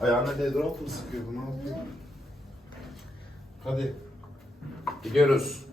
Ayağına deodorant mı sıkıyordu? Ne yapıyor? Hadi. Gidiyoruz.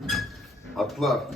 Atla.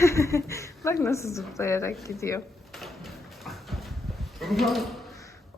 Bak nasıl zıplayarak gidiyor.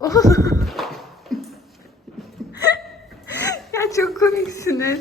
ya çok komiksiniz.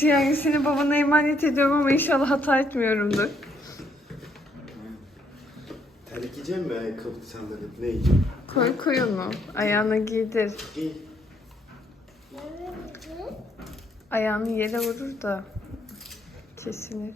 Yani seni babana emanet ediyorum ama inşallah hata etmiyorumdur. Terlik yiyeceğim mi ayakkabı sandalet? Ne yiyeceğim? Koy koy onu. Ayağına giydir. Giy. Ayağını yere vurur da kesinir.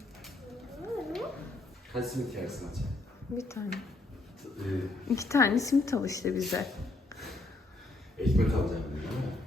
Kaç simit yersin acaba? Bir tane. Ee, İki tane simit al işte bize. ekmek alacağım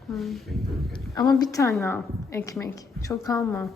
değil mi? Ekmek de yok. Ama bir tane al ekmek. Çok alma.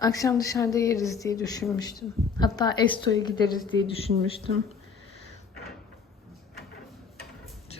Akşam dışarıda yeriz diye düşünmüştüm. Hatta Esto'ya gideriz diye düşünmüştüm.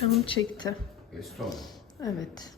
Canım çekti. Restoran. Evet.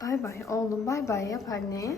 Bay bay oğlum bay bay yap anneye.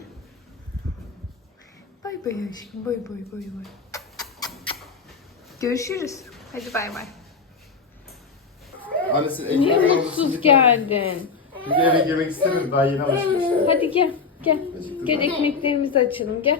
Bay bay aşkım bay bay bay bay. Görüşürüz. Hadi bay bay. Annesi Niye mutsuz geldin? Bir de eve girmek istemedim. Daha yeni alışmış. Hadi gel. Gel. Gel ekmeklerimizi açalım gel.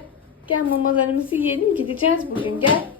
Gel mamalarımızı yiyelim gideceğiz bugün gel.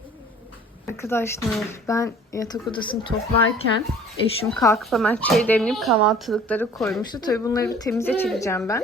Arkadaşlar ben yatak odasını toplarken eşim kalkıp hemen çay demleyip kahvaltılıkları koymuştu. Tabii bunları bir temize çekeceğim ben.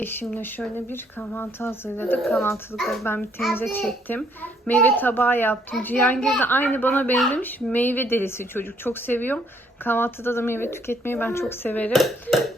Eşimle şöyle bir kahvaltı hazırladık. Kahvaltılıkları ben bir temize çektim. Meyve tabağı yaptım. Cihangir de aynı bana benzemiş. Meyve delisi çocuk. Çok seviyorum. Kahvaltıda da meyve tüketmeyi ben çok severim.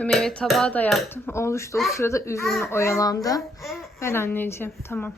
Ve meyve tabağı da yaptım. Oğluş da o sırada üzümle oyalandı. Ver anneciğim. Tamam.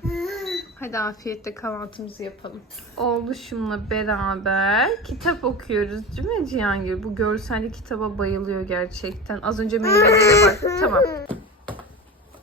Hadi afiyetle kahvaltımızı yapalım. Oğluşumla beraber kitap okuyoruz değil mi Cihangir? Bu görselli kitaba bayılıyor gerçekten. Az önce meyvelere baktık. Tamam.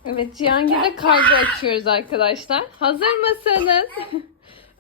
Evet Cihangir'de kargo açıyoruz arkadaşlar. Hazır mısınız?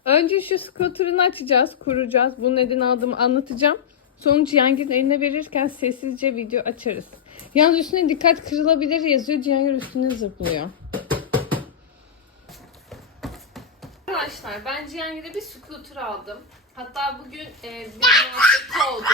Önce şu skuterını açacağız, kuracağız. Bunun neden aldığımı anlatacağım. Sonra Cihangir'in eline verirken sessizce video açarız. Yalnız üstüne dikkat kırılabilir yazıyor. Cihangir üstüne zıplıyor. Arkadaşlar ben Cihangir'e bir scooter aldım. Hatta bugün e, bir muhabbeti oldu.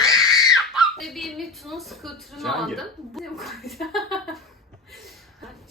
Ve bir Mitu'nun scooter'ını Cihangir. aldım. Bu koyacağım.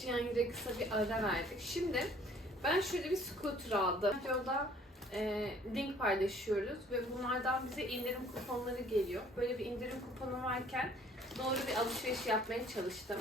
Cihangir'e kısa bir ara verdik. Şimdi ben şöyle bir scooter aldım. Videoda e, link paylaşıyoruz ve bunlardan bize indirim kuponları geliyor. Böyle bir indirim kuponu varken doğru bir alışveriş yapmaya çalıştım.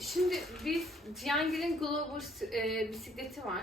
Şimdi biz Cihangir'in Glover e, bisikleti var.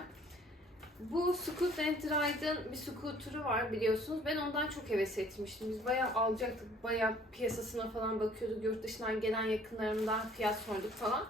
Bu Scoot Ride'ın bir scooter'ı var biliyorsunuz. Ben ondan çok heves etmiştim. Biz bayağı alacaktık. Bayağı piyasasına falan bakıyorduk. Yurt dışından gelen yakınlarımdan fiyat sorduk falan.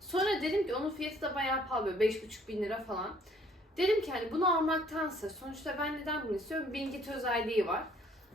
Sonra dedim ki onun fiyatı da bayağı pahalı. böyle 5,5 bin lira falan. Dedim ki hani bunu almaktansa sonuçta ben neden bunu istiyorum? Bingit özelliği var.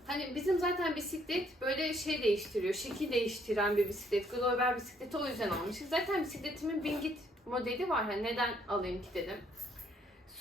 Hani bizim zaten bisiklet böyle şey değiştiriyor, şekil değiştiren bir bisiklet. Glover bisikleti o yüzden almıştık. Zaten bisikletimin Bingit modeli var. Hani neden alayım ki dedim.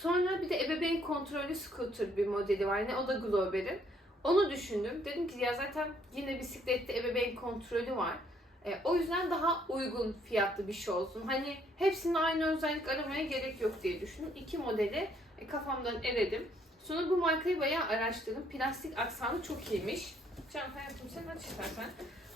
Sonra bir de ebeveyn kontrollü scooter bir modeli var. Ne o da Glover'in. Onu düşündüm. Dedim ki ya zaten yine bisiklette ebeveyn kontrolü var. E, o yüzden daha uygun fiyatlı bir şey olsun. Hani hepsinin aynı özellik aramaya gerek yok diye düşündüm. İki modeli e, kafamdan eledim. Sonra bu markayı bayağı araştırdım. Plastik aksanı çok iyiymiş. Can hayatım sen aç istersen.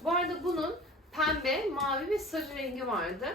Bu arada bunun pembe, mavi ve sarı rengi vardı.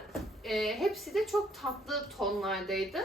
E, hepsi de çok tatlı tonlardaydı.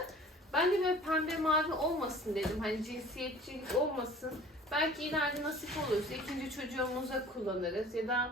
Ben de böyle pembe mavi olmasın dedim. Hani cinsiyetçilik olmasın. Belki ileride nasip olursa ikinci çocuğumuza kullanırız ya da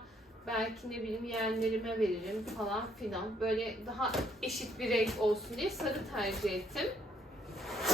belki ne bileyim yeğenlerime veririm falan filan. Böyle daha eşit bir renk olsun diye sarı tercih ettim.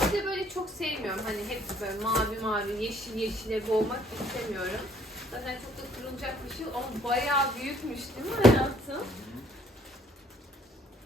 Bir de böyle çok sevmiyorum. Hani hep böyle mavi mavi, yeşil yeşile boğmak istemiyorum. Zaten çok da kırılacak bir şey ama bayağı büyükmüş değil mi hayatım?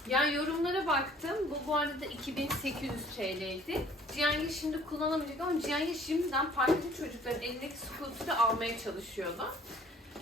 Yani yorumlara baktım. Bu bu arada 2800 TL'ydi. Cihangir şimdi kullanamayacak ama Cihangir şimdiden farklı çocukların elindeki scooter'ı almaya çalışıyordu.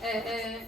Ee, e,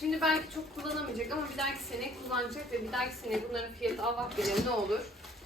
şimdi belki çok kullanamayacak ama bir dahaki sene kullanacak ve bir dahaki sene bunların fiyatı Allah bilir ne olur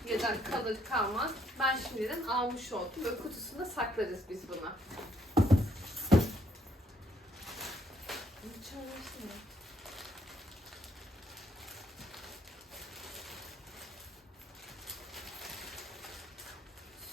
ya da kalır kalmaz. Ben şimdiden almış oldum. Böyle kutusunda saklarız biz bunu.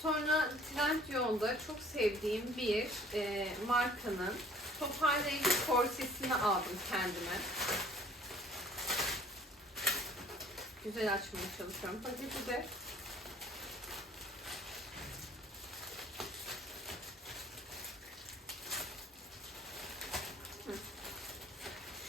Sonra Trendyol'da çok sevdiğim bir e, markanın toparlayıcı korsesini aldım kendime. Güzel açmaya çalışıyorum. Paketi de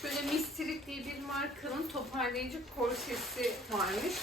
Şöyle Mistirik diye bir markanın toparlayıcı korsesi varmış.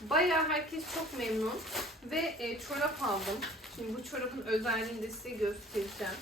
Bayağı herkes çok memnun. Ve e, çorap aldım. Şimdi bu çorabın özelliğini de size göstereceğim.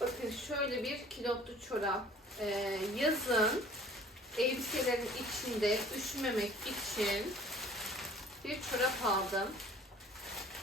Bakın şöyle bir kilotlu çorap. Ee, yazın elbiselerin içinde üşümemek için bir çorap aldım.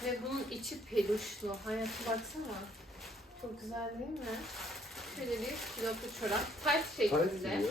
Ve bunun içi peluşlu. Hayatı baksana. Çok güzel değil mi? Şöyle bir kilotlu çorap. Tight şeklinde.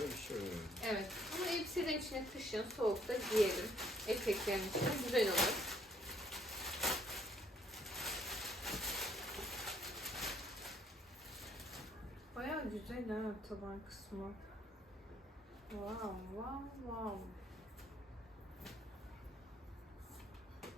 Evet. Ama elbiselerin içine kışın soğukta giyelim. Eteklerin içine güzel olur. Bayağı güzel ha taban kısmı. Wow, wow, wow.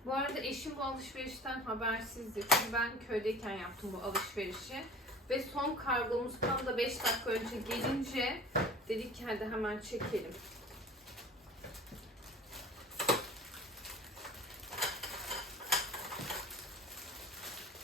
Bu arada eşim bu alışverişten habersizdi. Çünkü ben köydeyken yaptım bu alışverişi. Ve son kargomuz tam da 5 dakika önce gelince dedik ki hadi hemen çekelim.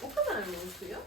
O kadar mı uzuyor?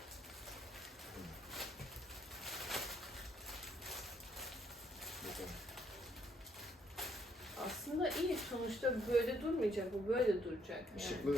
Aslında iyi. Sonuçta böyle durmayacak. Bu böyle duracak. Yani. Işıklı.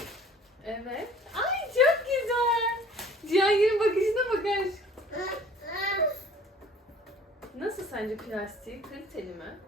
Evet. Ay çok güzel. Cihangir'in bakışına bakar. Nasıl sence plastiği? Kaliteli mi?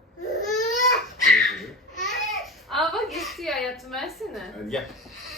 Aa bak eskiyor hayatım versene. Hadi gel.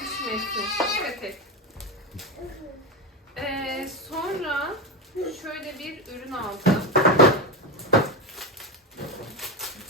Düşmesin. Dikkat et. Ee, sonra şöyle bir ürün aldım.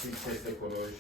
Bütün sesle konuş.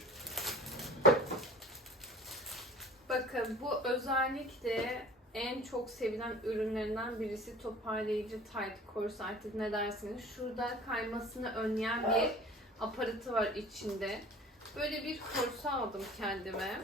Bakın bu özellikle en çok sevilen ürünlerinden birisi toparlayıcı tight course artık ne dersiniz. Şurada kaymasını önleyen bir aparatı var içinde. Böyle bir korse aldım kendime.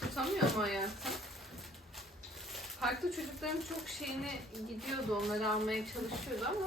Tutamıyor mu hayatım? Parkta çocukların çok şeyine gidiyordu, onları almaya çalışıyordu ama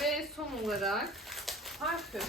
ve son olarak parfüm.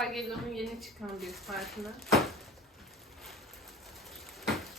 Argello'nun yeni çıkan bir parfümü.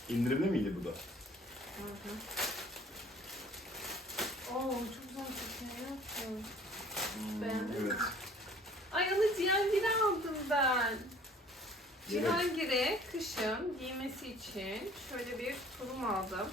İndirimli miydi bu da? Hı hı. Oo çok güzel kokuyor. yaptın. Beğendin mi? Evet. Ay onu Cihangir'e aldım ben. Cihangir'e kışın giymesi için şöyle bir tulum aldım.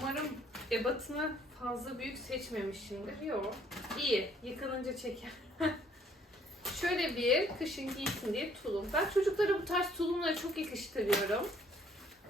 Umarım ebatını fazla büyük seçmemişimdir. Yok. İyi. Yıkanınca çeker. Şöyle bir kışın giysin diye tulum. Ben çocuklara bu tarz tulumları çok yakıştırıyorum.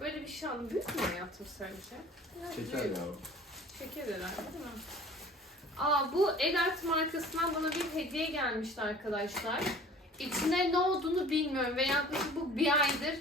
Böyle bir şey aldım. Büyük mü hayatım sence? Büyük. ya. Şeker herhalde değil mi? Aa bu Elart markasından bana bir hediye gelmişti arkadaşlar. İçinde ne olduğunu bilmiyorum ve yaklaşık bu bir aydır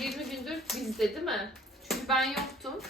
20 gündür bizde değil mi? Çünkü ben yoktum.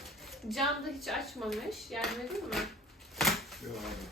Can da hiç açmamış. Edeyim mi? Yok abi.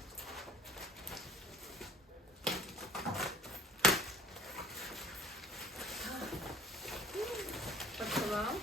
Bakalım.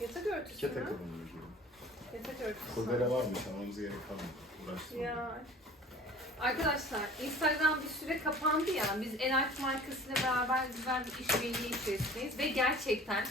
Yatak örtüsü İki mü? takılım Yatak örtüsü. Kurdele varmış almamıza gerek kalmadı. Uğraştım. Ya. Arkadaşlar Instagram bir süre kapandı ya. Biz Elart markasıyla beraber güzel bir işbirliği içerisindeyiz ve gerçekten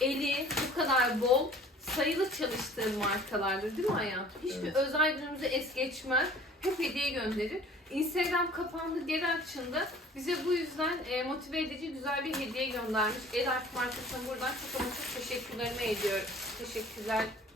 eli bu kadar bol sayılı çalıştığım markalardır değil mi hayatım? Hiçbir Evet. özel günümüzü es geçmez. Hep hediye gönderir. Instagram kapandı geri açıldı. Bize bu yüzden e, motive edici güzel bir hediye göndermiş. Elart markasına buradan çok ama çok teşekkürlerimi ediyorum.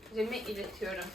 Teşekkürlerimi iletiyorum.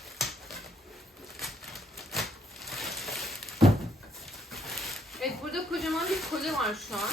Evet burada kocaman bir koli var şu an.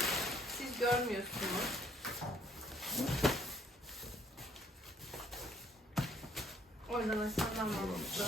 Siz görmüyorsunuz. Oradan açsam mantıklı.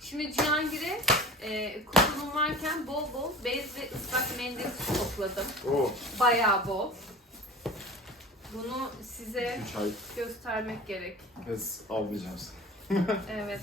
Şimdi Cihangir'e e, kuponum varken bol bol bez ve ıslak mendil topladım. Oo. Bayağı bol. Bunu size 3 ay göstermek gerek. biz avlayacağız. Evet.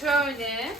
Şöyle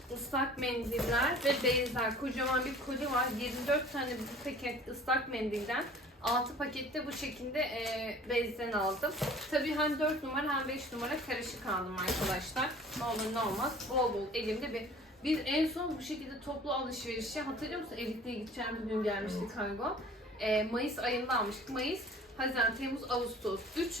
ıslak mendiller ve bezler. Kocaman bir koli var. 24 tane bu paket ıslak mendilden 6 pakette bu şekilde e, bezden aldım. Tabii hem 4 numara hem 5 numara karışık aldım arkadaşlar. Ne olur ne olmaz. Bol bol elimde bir biz en son bu şekilde toplu alışverişe hatırlıyor musun? Elitli'ye gideceğim bir gün gelmişti kargo. E, Mayıs ayında almıştık. Mayıs, Haziran, Temmuz, Ağustos. 3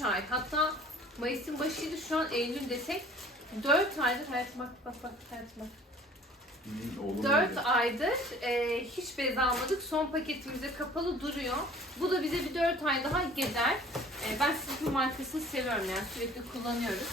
ay. Hatta Mayıs'ın başıydı şu an Eylül desek 4 aydır hayatım bak bak bak hayatım bak. Hmm, Oğlum 4 öyle. aydır e, hiç bez almadık. Son paketimize kapalı duruyor. Bu da bize bir 4 ay daha gider. E, ben Silk'in markasını seviyorum yani sürekli kullanıyoruz.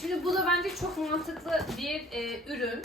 Şimdi bu da bence çok mantıklı bir e, ürün.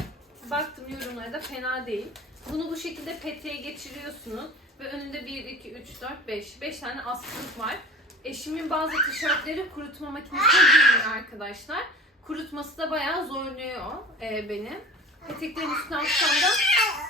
Baktım yorumlara da fena değil. Bunu bu şekilde peteğe geçiriyorsunuz. Ve önünde 1, 2, 3, 4, 5. 5 tane askılık var. Eşimin bazı tişörtleri kurutma makinesine girmiyor arkadaşlar. Kurutması da bayağı zorluyor e, beni. Peteklerin üstüne assam da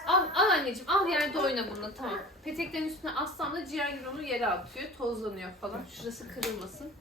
al, al anneciğim al yerde oyna bununla tamam. Peteklerin üstüne assam da ciğer onu yere atıyor. Tozlanıyor falan. Şurası kırılmasın.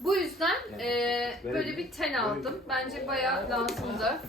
Bu yüzden e, böyle bir tel aldım. Bence bayağı lazımdı.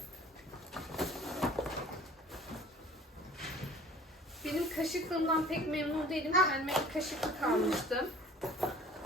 Benim kaşıklığımdan pek memnun değilim. Kendime bir kaşıklık almıştım.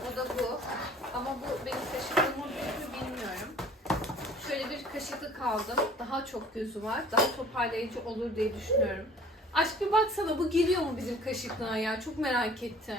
O da bu. Ama bu benim kaşıklığımın büyük mü bilmiyorum. Şöyle bir kaşıklık aldım. Daha çok gözü var. Daha toparlayıcı olur diye düşünüyorum. Aşkım baksana bu giriyor mu bizim kaşıklığa ya? Çok merak ettim.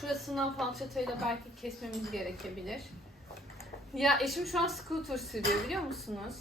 Şurasından falçatayla belki kesmemiz gerekebilir. Ya eşim şu an scooter sürüyor biliyor musunuz?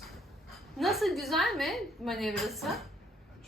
Nasıl güzel mi manevrası?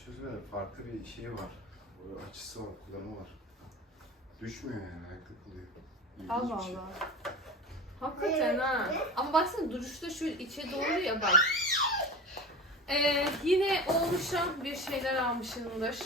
Çözme farklı bir şey var. Böyle açısı var, kullanımı var. Düşmüyor yani, ayakta kalıyor. İlginç Allah bir şey. Allah. Hakikaten ha. Ama baksana duruşta şu içe doğru ya bak. Ee, yine oğluşa bir şeyler almışımdır.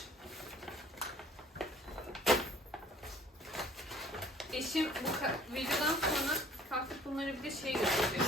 Eşim bu ka- videodan sonra kalkıp bunları bir de şey götürecek.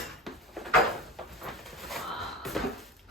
Aa,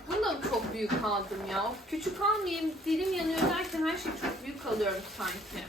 Bunu da çok büyük aldım ya. Küçük almayayım, dilim yanıyor derken her şey çok büyük alıyorum sanki.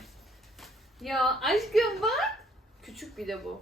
Ya aşkım bak. Küçük bir de bu.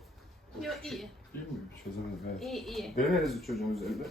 Yo iyi. İyi mi? Çözemedim evet. İyi iyi. Deneriz çocuğun üzerinde.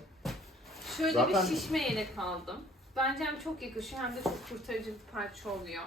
Şöyle Zaten- bir şişme yelek aldım. Bence hem çok yakışıyor hem de çok kurtarıcı bir parça oluyor.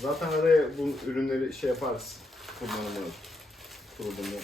Zaten araya bu ürünleri şey yaparız. Kullanımı, kurulumu,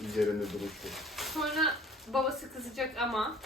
üzerinde duruşu. Sonra babası kızacak ama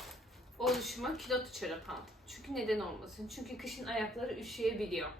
oluşuma kilotlu çorap aldım. Çünkü neden olmasın? Çünkü kışın ayakları üşüyebiliyor.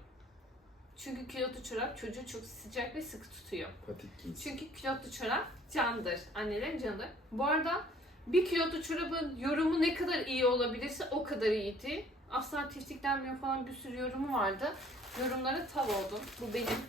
Çünkü kilotlu çorap çocuğu çok sıcak ve sıkı tutuyor. Patik giysi. Çünkü kilotlu çorap candır. Annelerin canıdır. Bu arada bir kilotlu çorabın yorumu ne kadar iyi olabilirse o kadar iyiydi. Asla tiftiklenmiyor falan bir sürü yorumu vardı. Yorumlara tav oldum. Bu benim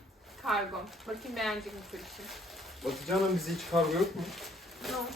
kargom. Bakayım beğenecek mi çocuk? Batucan Hanım bize hiç kargo yok mu? No.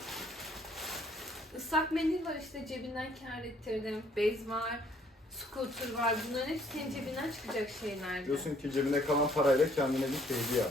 Islak mendil var işte cebinden kar ettirdim. Bez var. Scooter var. Bunların hepsi senin cebinden çıkacak şeylerdi. Diyorsun ki cebine kalan parayla kendine bir hediye al.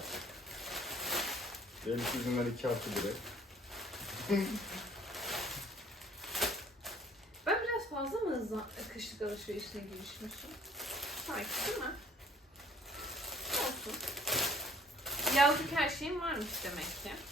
Elif yüzünden iki artı bire. Ben biraz fazla mı hızlı kışlık alışverişine girişmişim? Sanki değil mi? Olsun. Yazlık her şeyim varmış demek ki.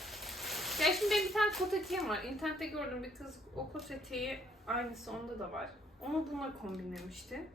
Ya şimdi benim bir tane kot eteğim var. İnternette gördüm bir kız o kot eteği aynısı onda da var. Onu bununla kombinlemişti.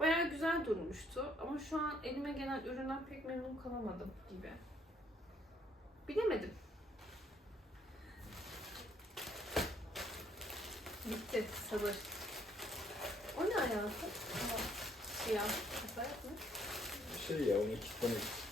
Bayağı güzel durmuştu ama şu an elime gelen üründen pek memnun kalamadım gibi. Bilemedim. Bitti sabır. O ne? Aa, Siyah. Şey ya onu kilitlemek.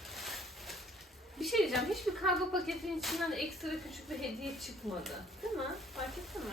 Bir şey diyeceğim. Hiçbir kargo paketinin içinden de ekstra küçük bir hediye çıkmadı. Değil mi? Fark ettin mi?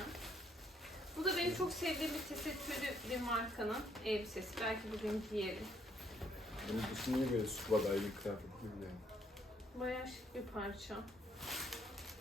Bu da benim çok sevdiğim bir tesettürlü bir markanın elbisesi. Belki bugün giyerim. Bunun böyle scuba diving kıyafet gibi yani? Bayağı şık bir parça.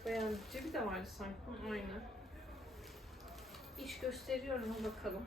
Bayağı cebi de vardı sanki. Hı, Aynı. İş gösteriyorum ha bakalım.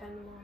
Kendim aldım.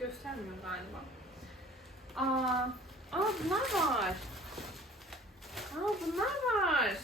Göstermiyor galiba. Aa, aa bunlar var. Aa bunlar var.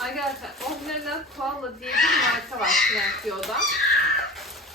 Arkadaşlar Ombrella Koala diye bir marka var Trendyol'da.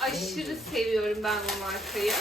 Aşırı seviyorum ben bu markayı.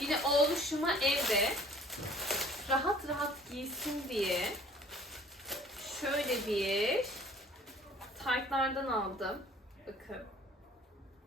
Yine oğluşuma evde rahat rahat giysin diye şöyle bir taytlardan aldım. Bakın.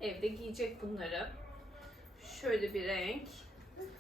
Evde giyecek bunları. Şöyle bir renk.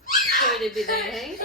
Şöyle bir renk.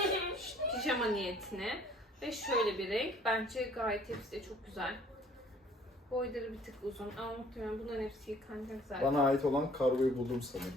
Pijama niyetine. Ve şöyle bir renk. Bence gayet hepsi de çok güzel. Boyları bir tık uzun ama muhtemelen bunların hepsi yıkanacak zaten. Bana ait olan kargoyu buldum sanırım.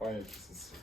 Banyo kesesi.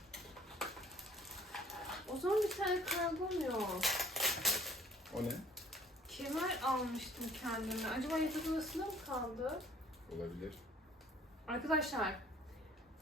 O zaman bir tane kargom yok. O ne? Kemer almıştım kendime. Acaba yatak odasında mı kaldı? Olabilir. Arkadaşlar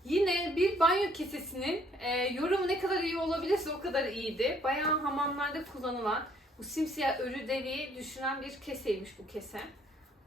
yine bir banyo kesesinin e, yorumu ne kadar iyi olabilirse o kadar iyiydi. Bayağı hamamlarda kullanılan bu simsiyah örü deliği düşünen bir keseymiş bu kese.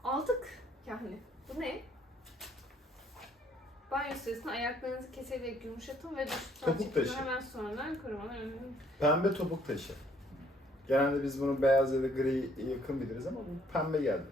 Aldık yani. Bu ne? Banyo sırasında ayaklarınızı keserek yumuşatın ve duştan Topuk çıkın taşı. hemen sonra kurumadan Pembe topuk taşı. Genelde biz bunu beyaz ya da gri yakın biliriz ama bu pembe geldi.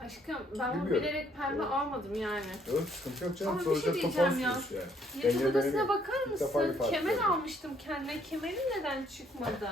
Aşkım ben bunu Bilmiyorum. bilerek pembe almadım yani. Yok sıkıntı yok canım. Ama bir şey Sonuçta diyeceğim topon ya. yani. Yatak Rengini odasına beğenemiyorum. bakar İlk defa bir mısın? fark Kemer gördüm. almıştım kendime. Kemerim neden çıkmadı?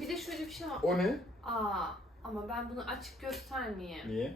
Bir de şöyle bir şey var. O ne? Aa ama ben bunu açık göstermeyeyim. Niye?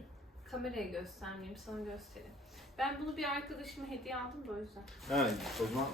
Kameraya göstermeyeyim, sana göstereyim. Ben bunu bir arkadaşıma hediye aldım da o yüzden. Ha, o zaman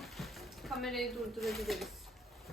Kamerayı durdurabiliriz.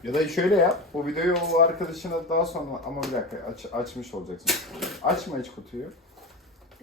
Ya da şöyle yap. Bu videoyu o arkadaşına daha sonra ama bir dakika aç, açmış olacaksın. Açma hiç kutuyu.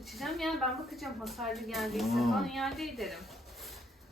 Açacağım ya ben bakacağım hasarlı geldiyse Hmm. falan iade ederim.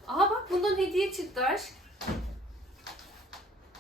Aha bak bundan hediye çıktı aşk.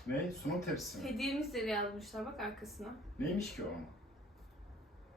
Ne? Sunum tepsisi mi? Hediyemizleri yazmışlar bak arkasına. Neymiş ki o?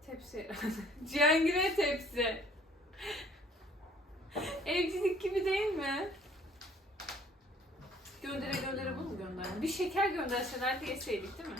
Tepsi herhalde. Cihangir'e tepsi. Evcilik gibi değil mi? Göndere göndere bunu mu gönder? Bir şeker gönderseler de yeseydik değil mi?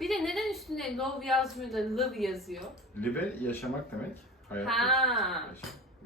Bir de neden üstünde love yazmıyor da love yazıyor? Libe yaşamak demek. Hayat. Ha.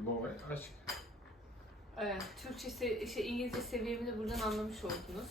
Love aşk. Evet, Türkçe, se- şey, İngilizce seviyemi de buradan anlamış oldunuz.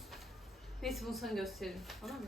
Neyse bunu sana gösteririm. Tamam mı?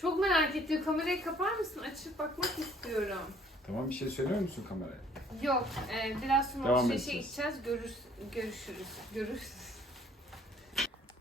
Çok merak ettim. Kamerayı kapar mısın? Açıp bakmak istiyorum. Tamam bir şey söylüyor musun kameraya? Yok, e, biraz sonra Devam alışverişe edeceğiz. gideceğiz. Görür, görüşürüz. Görüşürüz.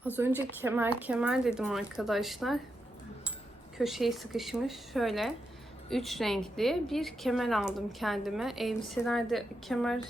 Az önce kemer kemer dedim arkadaşlar. Köşeyi sıkışmış. Şöyle üç renkli bir kemer aldım kendime. Elbiselerde kemer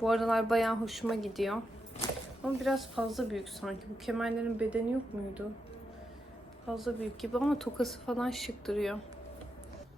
bu aralar bayağı hoşuma gidiyor. Ama biraz fazla büyük sanki. Bu kemerlerin bedeni yok muydu? Fazla büyük gibi ama tokası falan şık duruyor.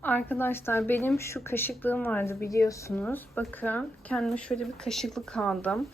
Arkadaşlar benim şu kaşıklığım vardı biliyorsunuz. Bakın kendime şöyle bir kaşıklık aldım.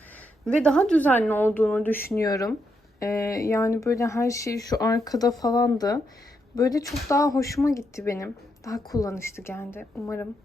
Ve daha düzenli olduğunu düşünüyorum. Ee, yani böyle her şey şu arkada falandı. Böyle çok daha hoşuma gitti benim. Daha kullanışlı geldi. Umarım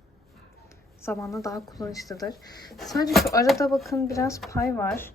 zamanla daha kullanışlıdır. Sadece şu arada bakın biraz pay var.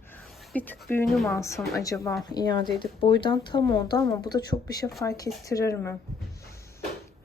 Bir tık büyüğünü alsam acaba iade edip. Boydan tam oldu ama bu da çok bir şey fark ettirir mi?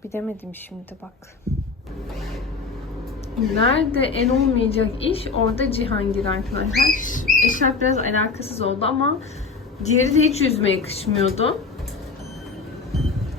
Bilemedim şimdi bak. Nerede el olmayacak iş orada Cihangir arkadaşlar. Eşarp biraz alakasız oldu ama diğeri de hiç yüzme yakışmıyordu.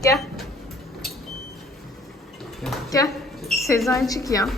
Gel. Gel. Sezen çık ya.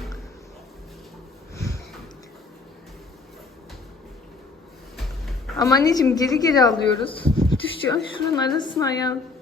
Ama anneciğim geri geri alıyoruz. Düşüyor. Şuranın arasına ayağın.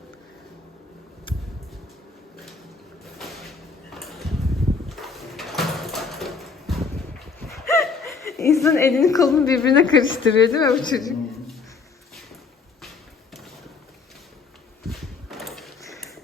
İnsan elini kolunu birbirine karıştırıyor değil mi bu çocuk?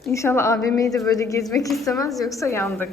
İnşallah AVM'yi de böyle gezmek istemez yoksa yandık.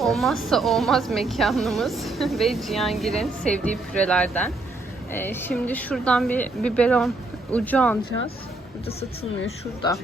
Olmazsa olmaz mekanımız ve Cihangir'in sevdiği pürelerden. Ee, şimdi şuradan bir biberon ucu alacağız. Burada satılmıyor şurada.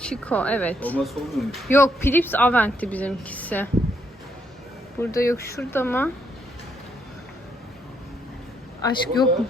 Chico evet. Olmazsa olmuyor mu? Yok Philips Avent'ti bizimkisi. Burada yok şurada mı? Aşk yok mu?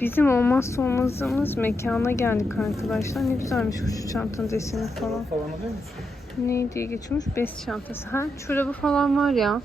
Bizim olmazsa olmazımız mekana geldik arkadaşlar. Ne güzelmiş şu çantanın deseni falan. Falan alıyor musun? Ne diye geçiyormuş? Bez çantası. Ha çorabı falan var ya.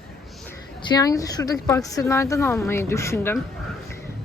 Cihangir'i şuradaki boxerlardan almayı düşündüm.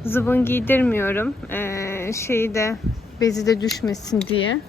Zıbın giydirmiyorum. Ee, şeyi de bezi de düşmesin diye.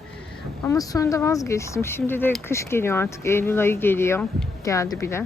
Ama sonra da vazgeçtim. Şimdi de kış geliyor artık. Eylül ayı geliyor. Geldi bile.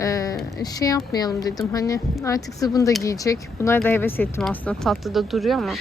Ee, şey yapmayalım dedim. Hani artık zıbın da giyecek. Buna da heves ettim aslında. Tatlı da duruyor ama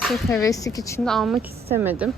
sırf heveslik içinde almak istemedim.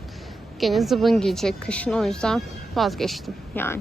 Gene zıbın giyecek kışın. O yüzden vazgeçtim yani.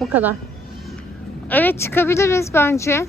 Bu kadar. Evet çıkabiliriz bence.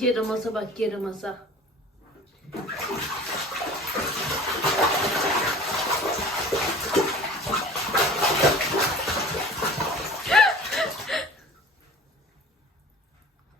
Yaramaza bak yaramaza.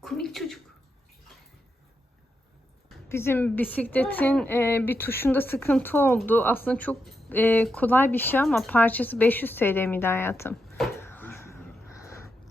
Komik çocuk. Bizim bisikletin e, bir tuşunda sıkıntı oldu. Aslında çok e, kolay bir şey ama parçası 500 TL miydi hayatım?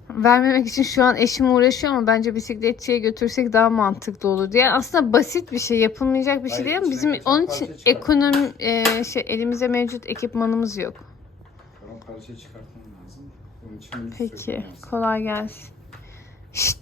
Vermemek için şu an eşim uğraşıyor ama bence bisikletçiye götürsek daha mantıklı olur diye. Aslında basit bir şey, yapılmayacak bir şey Hayır, değil ama bizim onun parça için ekonomi e, şey elimizde mevcut ekipmanımız yok. Kalan parçayı çıkartmam lazım. Onun için Peki, kolay gelsin. Şşt.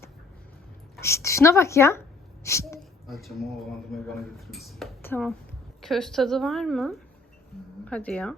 Şşt, şuna bak ya. Şşt. Açacağım o havalandırmayı bana getirir misin? Tamam. Köz tadı var mı? Hadi ya.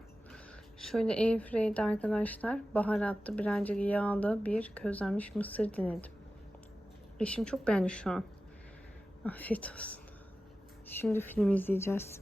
Şöyle airfryer'de arkadaşlar baharatlı birazcık yağlı bir közlenmiş mısır denedim. Eşim çok beğendi şu an. Afiyet olsun. Şimdi film izleyeceğiz.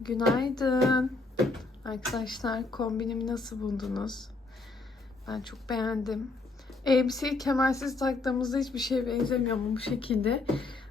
Günaydın. Arkadaşlar kombinimi nasıl buldunuz? Ben çok beğendim. Elbiseyi kemersiz taktığımızda hiçbir şeye benzemiyor ama bu şekilde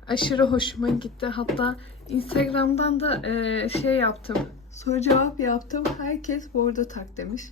aşırı hoşuma gitti. Hatta Instagram'dan da e, şey yaptım. Soru cevap yaptım. Herkes bordo tak demiş.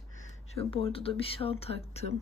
Şöyle bordoda bir şal taktım.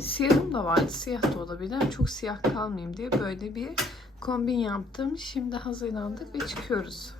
Siyahım da vardı. Siyah da olabilir. Çok siyah kalmayayım diye böyle bir kombin yaptım. Şimdi hazırlandık ve çıkıyoruz.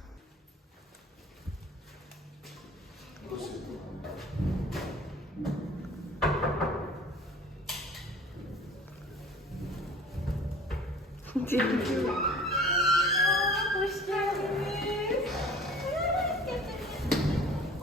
Hoş geldiniz.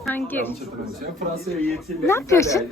Hangi? Fransa'ya yetili. Ne yapıyorsun?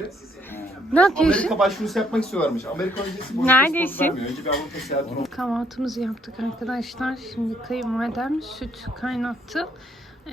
Ne yapıyorsun? Amerika başvurusu yapmak istiyorlarmış. Amerika öncesi Neredesin? Önce bir Avrupa seyahati oldu. Kahvaltımızı yaptık arkadaşlar. Şimdi kayınvalidem süt kaynattı.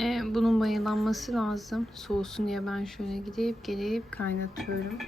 Ee, bunun mayalanması lazım. Soğusun diye ben şöyle gidip gelip kaynatıyorum.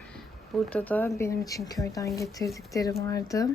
Burada da benim için köyden getirdikleri vardı.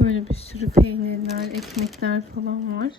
Böyle bir sürü peynirler, ekmekler falan var.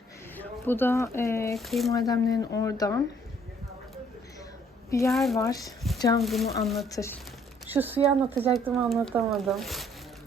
Bu da e, kayınvalidemlerin oradan bir yer var. Can bunu anlatır. Şu suyu anlatacaktım anlatamadım.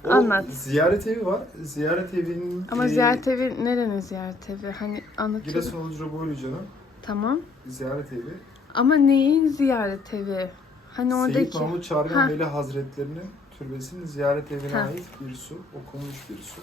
O Anlat. Ziyaret evi var. Ziyaret evinin... Ama e, ziyaret evi nerenin ziyaret evi? Hani anlatıyor. Giresun Ulucu Boyluca'nın Tamam. ziyaret evi. Ama neyin ziyaret evi? Hani Seyit oradaki... Mahmut Çağrıyan Ha. Veli Hazretlerinin türbesinin ziyaret evine Ha. ait bir su. Okunmuş bir su.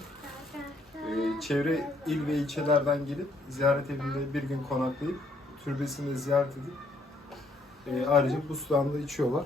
Ee, çevre il ve ilçelerden gelip ziyaret evinde bir gün konaklayıp türbesini ziyaret edip e, ayrıca bu sudan da içiyorlar.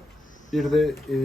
Bir de e,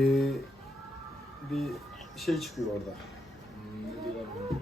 bir şey çıkıyor orada. Hmm, ne?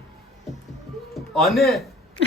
Anne!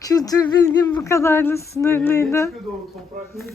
Kültür bilgim bu kadarla Ne sınırlıydı. çıkıyordu o toprak neydi?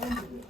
Yaşam mıydı?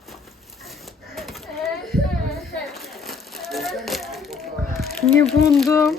Ne buldum?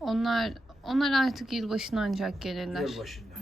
Onlar onlar artık yılbaşına ancak gelirler. Yılbaşında.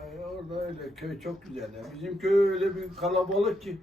Ay, orada öyle köy çok güzel. ya. Bizim köy öyle bir kalabalık ki.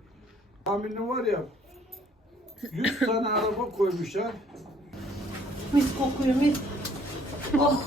Tahmini var ya 100 tane araba koymuşlar. Mis kokuyor mis. Oh.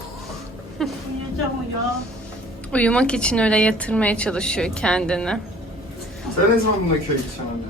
Uyuyacağım ya. Uyumak için öyle yatırmaya çalışıyor kendini. Sen ne zaman buna köye gideceksin anne?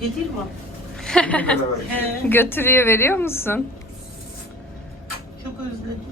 Gelir mi? Götürüyor veriyor musun? Çok özledim.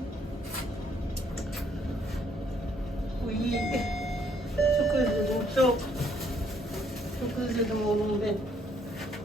Uy. Çok özledim çok. Çok özledim oğlum ben.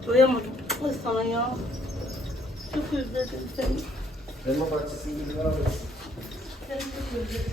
Doyamadım. Sana ya. Çok özledim seni. Elma bahçesinde bir beraber. Seni çok özledim.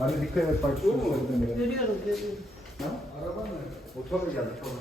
Anne dikkat et bak. Görüyorum görüyorum. Araba mı? Motorla geldik falan.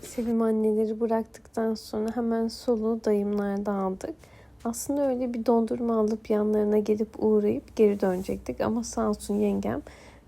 Sevim anneleri bıraktıktan sonra hemen soluğu dayımlarda aldık. Aslında öyle bir dondurma alıp yanlarına gelip uğrayıp geri dönecektik ama sağ olsun yengem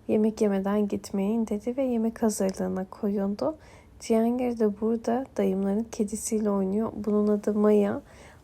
yemek yemeden gitmeyin dedi ve yemek hazırlığına koyuldu. Cihangir de burada dayımların kedisiyle oynuyor. Bunun adı Maya.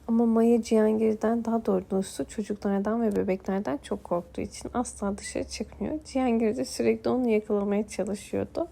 Ama Maya Cihangir'den daha doğrusu çocuklardan ve bebeklerden çok korktuğu için asla dışarı çıkmıyor. Cihangir de sürekli onu yakalamaya çalışıyordu.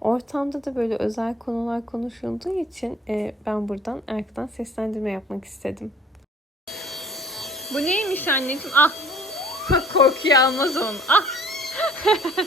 Ortamda da böyle özel konular konuşulduğu için e, ben buradan arkadan seslendirme yapmak istedim. Bu neymiş anneciğim? Ah! Korkuyu almaz onu. Ah!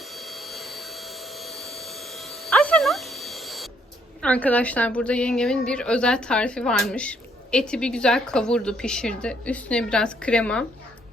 Ay sana. Arkadaşlar burada yengemin bir özel tarifi varmış. Eti bir güzel kavurdu, pişirdi. Üstüne biraz krema,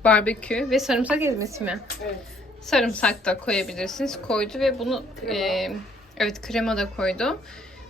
barbekü ve sarımsak ezmesi mi? Evet. Sarımsak da koyabilirsiniz. Koydu ve bunu e, evet krema da koydu.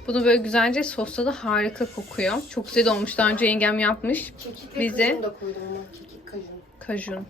Bunu böyle güzelce sosladı. Harika kokuyor. Çok güzel olmuş. Daha önce yengem yapmış. Kekik Bize- kajun da koydum. Kekik kajun. Kajun.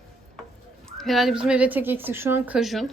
Herhalde bizim evde tek eksik şu an kajun.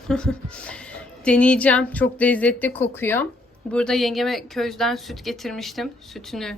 Deneyeceğim. Çok lezzetli kokuyor. Burada yengeme közden süt getirmiştim. Sütünü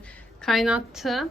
kaynattı.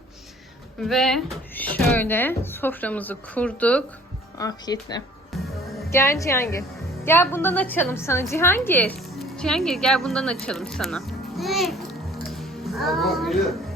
Ve şöyle soframızı kurduk. Afiyetle. Gel Cihangir. Gel bundan açalım sana Cihangir. Cihangir gel bundan açalım sana. Anne.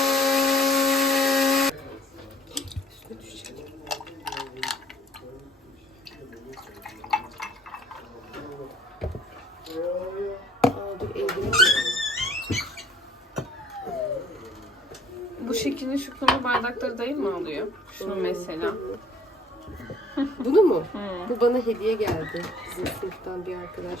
Hediye geldi. Bizim sınıftan bir arkadaş.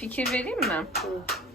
Fikir vereyim mi?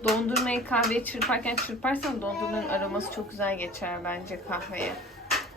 Dondurmayı kahveye çırparken çırparsan dondurmanın aroması çok güzel geçer bence kahveye.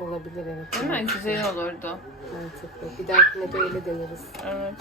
Olabilir evet. Değil mi? Güzel olurdu. Mantıklı. Bir dahakine de öyle deneriz. Evet.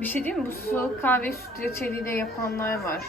Bir şey diyeyim mi? Bu soğuk kahve süt reçeliyle yapanlar var.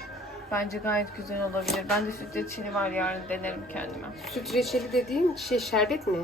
Bence gayet güzel olabilir. Ben de süt reçeli var yarın denerim kendime. Süt reçeli dediğin şey şerbet mi?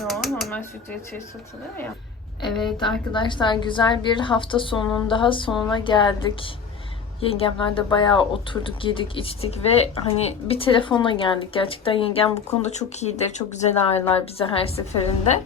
Yo normal süt reçeli satılıyor ya. Evet arkadaşlar güzel bir hafta sonunun daha sonuna geldik. Yengemler bayağı oturduk, yedik, içtik ve hani bir telefonla geldik. Gerçekten yengem bu konuda çok iyidir. Çok güzel ağırlar bize her seferinde.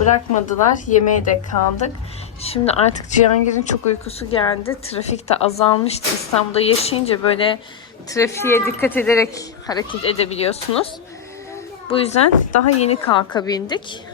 Bırakmadılar. Yemeğe de kaldık. Şimdi artık Cihangir'in çok uykusu geldi. Trafik de azalmıştı. İstanbul'da yaşayınca böyle trafiğe dikkat ederek hareket edebiliyorsunuz. Bu yüzden daha yeni kalkabildik.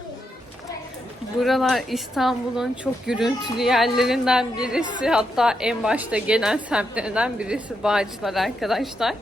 Buralar İstanbul'un çok gürültülü yerlerinden birisi. Hatta en başta gelen semtlerinden birisi Bağcılar arkadaşlar.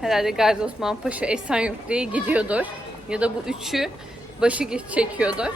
Herhalde Gazi Osman Paşa Esenyurt diye gidiyordur. Ya da bu üçü başı geç çekiyordur.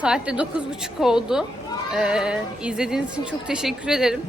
Saatte 9.30 oldu. Ee, izlediğiniz için çok teşekkür ederim.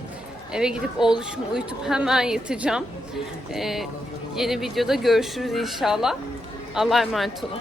Eve gidip oğluşumu uyutup hemen yatacağım. Ee, yeni videoda görüşürüz inşallah. Allah'a emanet olun.